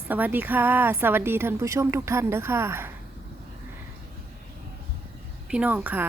สวัสดีค่ะ สวัสดีท่านผู้ชมทุกท่านเด้อค่ะ พี่น้องค่ะ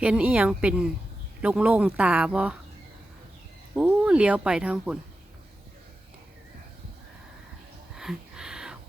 เห็นอีหยังเป็นโล่งๆตาบ่อู้เลี้ยวไปทางพุ่น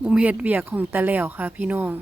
บุมเฮ็ดเวียกของตะแล้วค่ะ พี่น้อง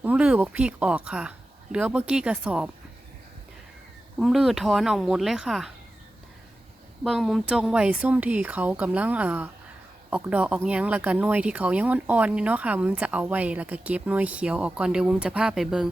ผมลือบอกพริกออกค่ะ เหลือบ่กี้กระสอบผมลือถอนออกหมดเลยค่ะ เบิ่งมุมจงไว้มที่เขากำลังอ่าออกดอกออกยังแล้วก็หน่วยที่เขายังอ่อนๆอยู่เนาะค่ะมุมจะเอาไว้แล้วก็เก็บหน่วยเขียวออกก่อนเดี๋ยวมุมจะพาไปเบิง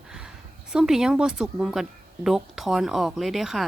ซุ่มที่ยังบ่สุกมุมก็ดกถอนออกเลยเด้ค่ะ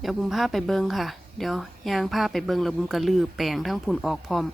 เดี๋ยวมุมพาไปเบิงค่ะ เดี๋ยวยางพาไปเบิงแล้วมุมก็ลือแปลงทั้งพุ่นออกพร้อม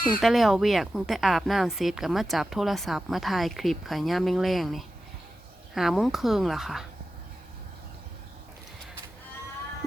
เพิ่งแต่แล้วเวียกเพิ่งแต่อาบน้ำเสร็จก็มาจับโทรศัพท์มาถ่ายคลิปค่ะยามแรงๆนี่หาโมงเครึ่งล่ะค่ะ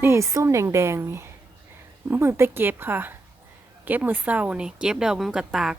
นี่ซุ่มแดงๆนี่มึงแต่เก็บค่ะ เก็บมือเศร้านี่ เก็บเดี๋ยวมึงก็ตาก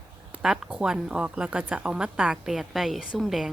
ตัดควันออกแล้วก็จะเอามาตากแดดไปซุ่มแดง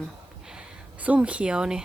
ซุ่มเขียวนี่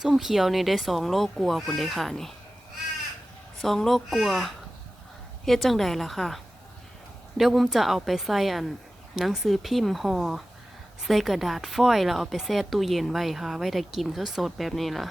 ซุ่มเขียวนี่ได้สองโลกลัวคุณได้ค่ะนี่สองโลกลัวเฮ็ดจังใดล่ะค่ะ เดี๋ยวบุมจะเอาไปใส่อันหนังสือพิมพ์ห่อใส่กระดาษฟอยล์แล้วเอาไปแช่ตู้เย็นไว้ค่ะ ไว้ถ้ากินสดๆแบบนี้ล่ะ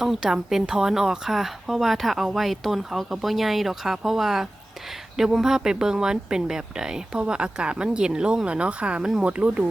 ต้องจำเป็นทอนออกค่ะ เพราะว่าถ้าเอาไว้ต้นเขาก็บ่ใหญ่ดอกค่ะ เพราะว่าเดี๋ยวผมพาไปเบิงวันเป็นแบบใด เพราะว่าอากาศมันเย็นลงแล้วเนาะค่ะ มันหมดฤดู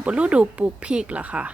หมดฤดูปลูกพริกละค่ะ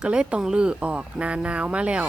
ก็เลยต้องลื้อออกนาหนาวมาแล้ว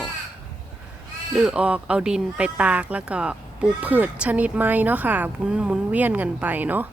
ลื้อออกเอาดินไปตากแล้วก็ปลูกพืชชนิดใหม่เนาะค่ะหมุนหมุนเวียนกันไปเนาะ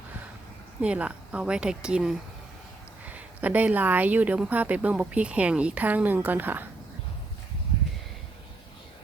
นี่ละเอาไว้ถ้ากิน ก็ได้หลายอยู่เดี๋ยวผมพาไปเบิ่งบกพริกแห้งอีกทางหนึ่งก่อนค่ะ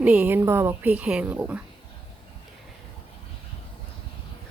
นี่เห็นบอบอกพริกแห้งบุ๋ม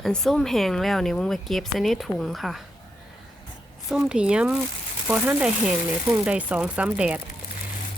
อันส้มแห้งแล้วเนี่ยบุ๋มก็เก็บใส่ในถุงค่ะ ส้มที่ย้ำพอท่านได้แห้งเนี่ยพุ่งได้สองสามแดด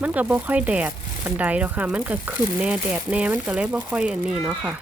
มันก็บ่ค่อยแดดปันใดหรอกค่ะ มันก็ขึ้นแน่แดดแน่ มันก็เลยบ่ค่อยอันนี้เนาะค่ะ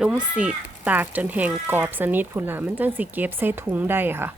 ลุมสิตากจนแห้งกรอบสนิทพุ่นละมันจังสิเก็บใส่ถุงได้ค่ะ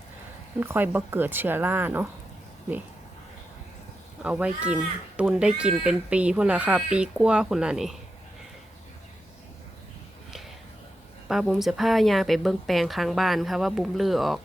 มันค่อยบ่เกิดเชื้อราเนาะ เอาไว้กิน ตุนได้กินเป็นปีพุ่นละค่ะ ปีกว่าพุ่นละนี่ป้าบุ๋มจะพายางไปเบิ่งแปลงข้างบ้านค่ะว่าบุ๋มลือออก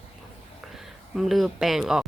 บุ๋มลือแปลงออก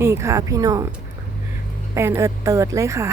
นี่ค่ะพี่น้อง แปลนเอิดเติดเลยค่ะ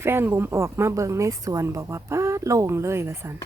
แฟนบุ๋มออกมาเบิ่งในสวนบอกว่าป้าโล่งเลยว่าสัน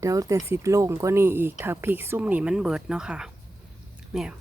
เดี๋ยวแต่สิโล่งก็นี่อีกถ้าพริกซุ่มนี่มันเบิดเนาะค่ะ เนี่ย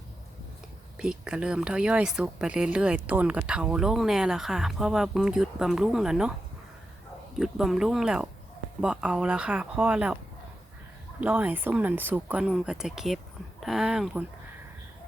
พริกก็เริ่มทยอยสุกไปเรื่อยๆ ต้นก็เถาลงแน่ละค่ะ เพราะว่าผมหยุดบำรุงแล้วเนาะหยุดบำรุงแล้วบ่เอาละค่ะพ่อแล้วรอให้ส้มนันสุกก็นุ่งก็จะเก็บพนทางพุ่น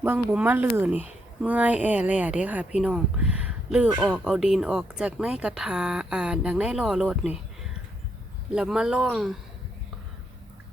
เบิ่งบุมมาลือนี่ เมื่อยแอแหล่เด้ค่ะ พี่น้องลือออกเอาดินออกจากในกระทาอ่าดังในล้อรถนี่แล้วมาล่อง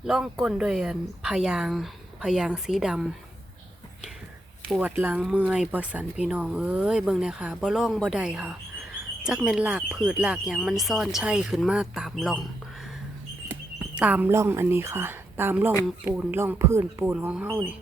ล่องก้นด้วยพยางพยางสีดำ ปวดหลังเมื่อยบ่สันพี่น้องเอ้ยเบิ่งเนี่ยค่ะบ่ล่องบ่ได้ค่ะ จักแม่นหลากผืดหลากอย่างมันซ่อนใช่ขึ้นมาตามร่อง ตามร่องอันนี้ค่ะ ตามร่องปูนร่องพื้นปูนของเฮานี่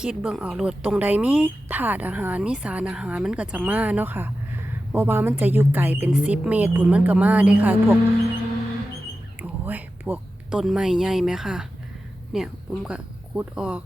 คิดเบิ่งเอาโลดตรงใดมีถาดอาหารมีสารอาหารมันก็จะมาเนาะค่ะบ่ว่ามันจะอยู่ไกลเป็น10เมตรพุ่นมันก็มาได้ค่ะ พวกโอ้ยพวกต้นไม้ใหญ่ไหมค่ะ เนี่ยผมก็ขุดออก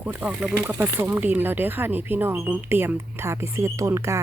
ขุดออกแล้วบุ้มก็ผสมดินแล้วเด้อค่ะนี่พี่น้องบุ้มเตรียมถาไปซื้อต้นกา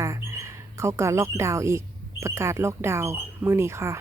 เขาก็ล็อกดาวน์อีกประกาศล็อกดาวน์มือนี้ค่ะ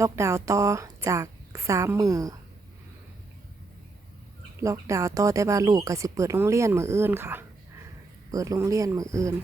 ล็อกดาวน์ต่อจากสามมือล็อกดาวน์ต่อแต่ว่าลูกก็สิเปิดโรงเรียนมืออื่นค่ะ เปิดโรงเรียนมืออื่น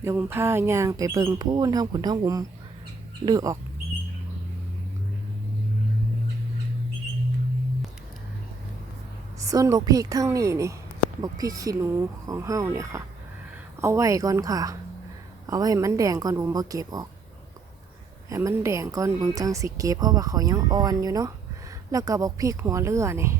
เดี๋ยวบุ้มพายางไปเบิงพูนทั้งผุนทั้งบุ้มลือออก ส่วนบกพริกทั้งนี้นี่บกพริกขี้หนูของเฮาเนี่ยค่ะ เอาไว้ก่อนค่ะ เอาไว้มันแดงก่อนบุ๋มบ่เก็บออกให้มันแดงก่อนบุ๋มจังสิเก็บเพราะว่าเขายังอ่อนอยู่เนาะแล้วก็บกพริกหัวเรือนี่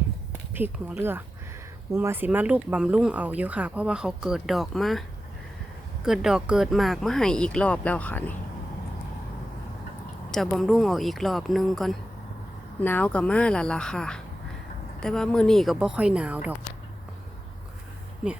พริกหัวเรือบุ๋มมาสิมารูปบำรุงเอาอยู่ค่ะ เพราะว่าเขาเกิดดอกมาเกิดดอกเกิดหมากมาให้อีกรอบแล้วค่ะนี่จะบำรุงเอาอีกรอบนึงก่อนหนาวกับมาละล่ะค่ะ แต่ว่ามือนี้ก็บ่ค่อยหนาวดอก เนี่ย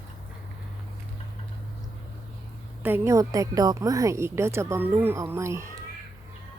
แตกยอดแตกดอกมาให้อีกเดี๋ยวจะบำรุงเอาไหม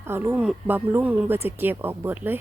เอาลูกบำรุงมันก็จะเก็บออกเบิดเลย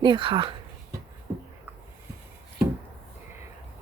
เนี่ยค่ะ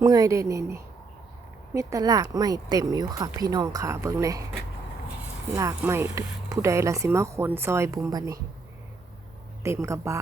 เมื่อยเด่นนี่นี่มีตลากใหม่เต็มอยู่ค่ะ พี่น้องค่ะเบิ่งแหน่ลากใหม่ผู้ใดละสิมาคนซอยบุมบันนี่เต็มกระบะ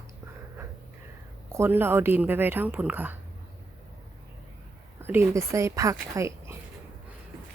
คนเราเอาดินไปไว้ทั้งผุนค่ะเอาดินไปใส่พักไว้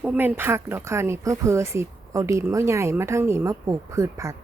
ว่าแม่นพักดอกค่ะนี่เพื่อเพอสิเอาดินมาใหญ่มาทั้งนี้มาปลูกพืชผัก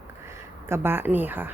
กระบะนี่ค่ะ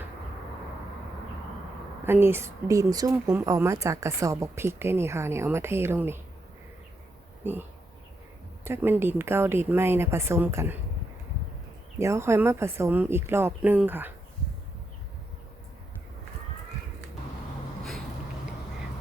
อันนี้ดินซุ่มผมเอามาจากกระสอบบกพริกได้นี่ค่ะเนี่ยเอามาเทลงนี่นี่จักมันดินเก้าดินไหมนะผสมกัน เดี๋ยวค่อยมาผสมอีกรอบนึงค่ะ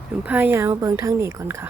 หนูพายางมาเบิงทางนี้ก่อนค่ะ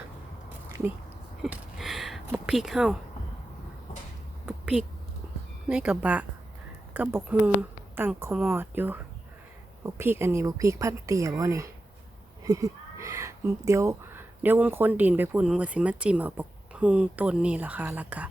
นี่บกพริกเฮาบกพริกในกระบะกับกฮุงตั้งคอมอดอยู่ บกพริกอันนี้บกพริกพันเตียบ่นี่เดี๋ยวเดี๋ยวผมคนดินไปพุ่นผมก็สิมาจิ้มเอาบกฮุงต้นนี่ล่ะค่ะแล้วก็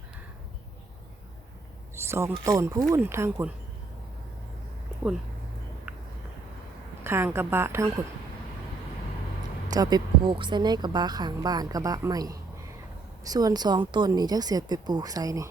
สองต้นพุ่นทางคุณพุ่นคางกระบะทางคุณจะไปปลูกใส่ในกระบะขางบ้านกระบะใหม่ ส่วนสองต้นนี่จักเสียไปปลูกใส่นี่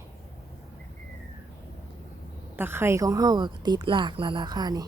ตะไคร่ของเฮาก็ติดหลากละราคานี่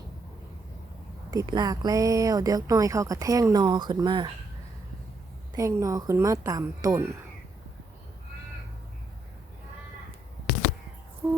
ติดหลากแล้ว เดี๋ยวน้อยเขาก็แท่งนอขึ้นมา แท่งนอขึ้นมาตามต้นโอ้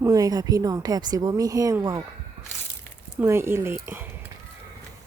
เมื่อยค่ะพี่น้องแถบสิบ่มีแห้งเว้าเมื่อยอีเละ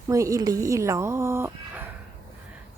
เมื่อยอีหลีอีหลอ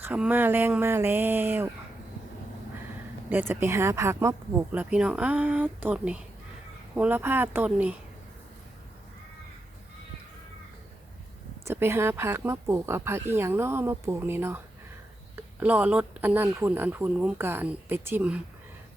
คำมาแรงมาแล้ว เดี๋ยวจะไปหาผักมาปลูกแล้วพี่น้องอ้าวต้นนี่โหระพาต้นนี่ จะไปหาผักมาปลูกเอาผักอีหยังเนาะมาปลูกนี่เนาะรอรถอันนั้นพุ่นอันพุ่นวุ้มกาอันไปจิ้ม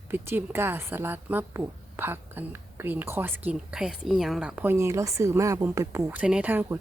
ไปจิ้มกาสลัดมาปลูกผักอันกรีนคอสกินแคสอีหยังล่ะพอไงเราซื้อมาผมไปปลูกใส่ในทางคุณ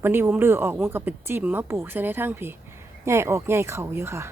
วันนี้ผมเลือออกผมก็ไปจิ้มมาปลูกใส่ในทางพี่ใหญ่ออกใหญ่เขาอยู่ค่ะ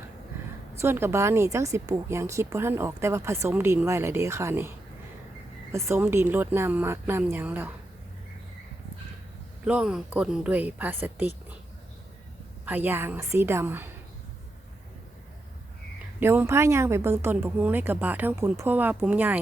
ส่วนกับบ้านนี่จักสิปลูกอย่างคิดเพราะท่านออกแต่ว่าผสมดินไว้เลยเด้ค่ะนี่ผสมดินลดน้ำมักน้ำหยังแล้ว ร่องกลด้วยพลาสติกพายางสีดำเดี๋ยวผมพายางไปเบิ่งต้นบกฮุงในกระบะทั้งคุณเพราะว่าผมใหญ่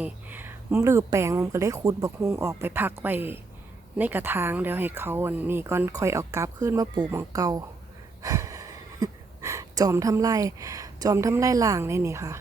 ผมลือแปลงผมก็เลยขุดบกฮุงออกไปพักไว้ในกระถางเดี๋ยวให้เขานนี่ก่อนค่อยเอากลับขึ้นมาปลูกมองเกาจอมทำไรจอมทำไรล่างเลยนี่ค่ะ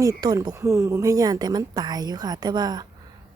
นี่ต้นบกฮุงผมให้ยานแต่มันตายอยู่ค่ะ แต่ว่า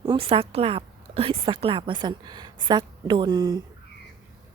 ผมซักลาบ เอ้ยซักลาบว่าสันซักโดน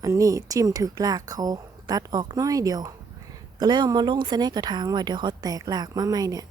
อันนี้จิ้มถึกลากเขาตัดออกน้อยเดียว ก็เลยเอามาลงใส่ในกระถางไว้เดี๋ยวเขาแตกลากมาใหม่เนี่ย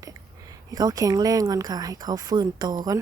ให้เขาแข็งแรงก่อนค่ะ ให้เขาฟื้นโตก่อน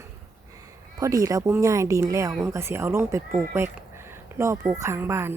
พอดีแล้วผมย้ายดินแล้วผมก็สิเอาลงไปปลูกไว้รอปลูกข้างบ้าน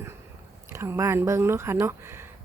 ทางบ้านเบิ้งเนาะค่ะเนาะ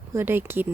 เพื่อได้กิน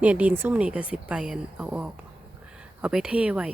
เนี่ยดินซุ่มนี่ก็สิไปอันเอาออก เอาไปเทไว้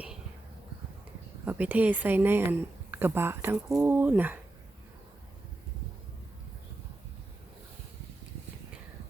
เอาไปเทใส่ในอัน กระบะทั้งคู่นะ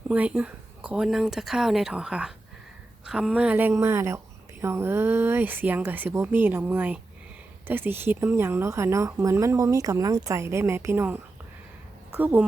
เมื่อยเออขอนั่งจะข้าวในถอค่ะคำมาแรงมาแล้ว พี่น้องเอ้ยเสียงกับสิบ่มีแล้วเมื่อยจักสิคิดน้ำหยังเนาะค่ะเนาะเหมือนมันบ่มีกำลังใจได้ไหมพี่น้อง คือผม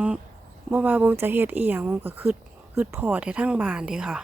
บ่ว่าผมจะเฮ็ดอีหยังผมก็คิดคิดพอแต่ทั้งบ้านเด้ค่ะ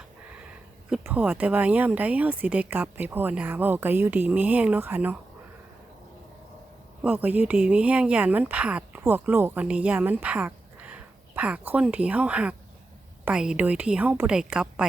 คิดพอแต่ว่ายามใดเฮาสิได้กลับไปพ่อหนาเว้าก็อยู่ดีมีแห้งเนาะค่ะเนาะ ว้าก็อยู่ดีมีแห้งยานมันผาดพวกโลกอันนี้ยานมันผากผากคนที่เฮาหักไปโดยที่เฮาบ่ได้กลับไป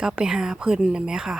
กลับไปหาเพิ่นน่ะแหมค่ะ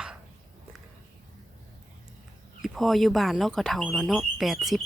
อีพ่ออยู่บ้านเราก็เฒ่าแล้วเนาะ80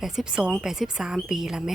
82 83ปีแล้วแหม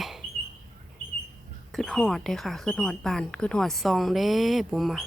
ขึ้นหอดเด้ค่ะ ขึ้นหอดบานขึ้นหอดซองเด้บุ๋มอะ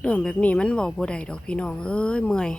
เรื่องแบบนี้มันบอกบ่ได้ดอกพี่น้องเอ้ยเมื่อย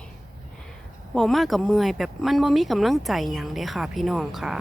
บอกมากกับเมื่อยแบบมันบ่มีกำลังใจหยังเด้ค่ะ พี่น้องค่ะ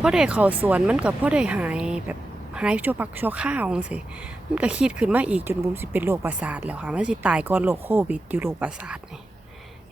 พอได้เข้าสวนมันกับพอได้หายแบบหายชั่วพักชั่วข้าวจังซี่มันก็คิดขึ้นมาอีกจนบุ๋มสิเป็นโรคประสาทแล้วค่ะมันสิตายก่อนโรคโควิดอยู่โรคประสาทนี่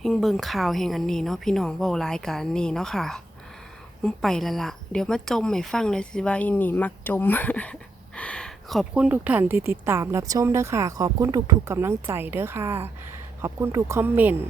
เฮงเบิงข่าวแห่งอันนี้เนาะพี่น้องเว้าหลายกับอันนี้เนาะค่ะมึงไปละละเดี๋ยวมาจมให้ฟังเลยสิว่าอีนี่มักจม ขอบคุณทุกท่านที่ติดตามรับชมเด้อค่ะ ขอบคุณทุกๆกำลังใจเด้อค่ะ ขอบคุณทุกคอมเมนต์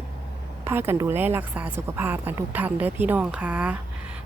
พากันดูแลรักษาสุขภาพกันทุกท่านเด้อพี่น้องค่ะ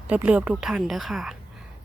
เรียบๆทุกท่านเด้อค่ะ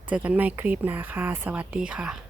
เจอกันใหม่คลิปหน้าค่ะ สวัสดีค่ะ